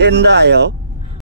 tender, yo.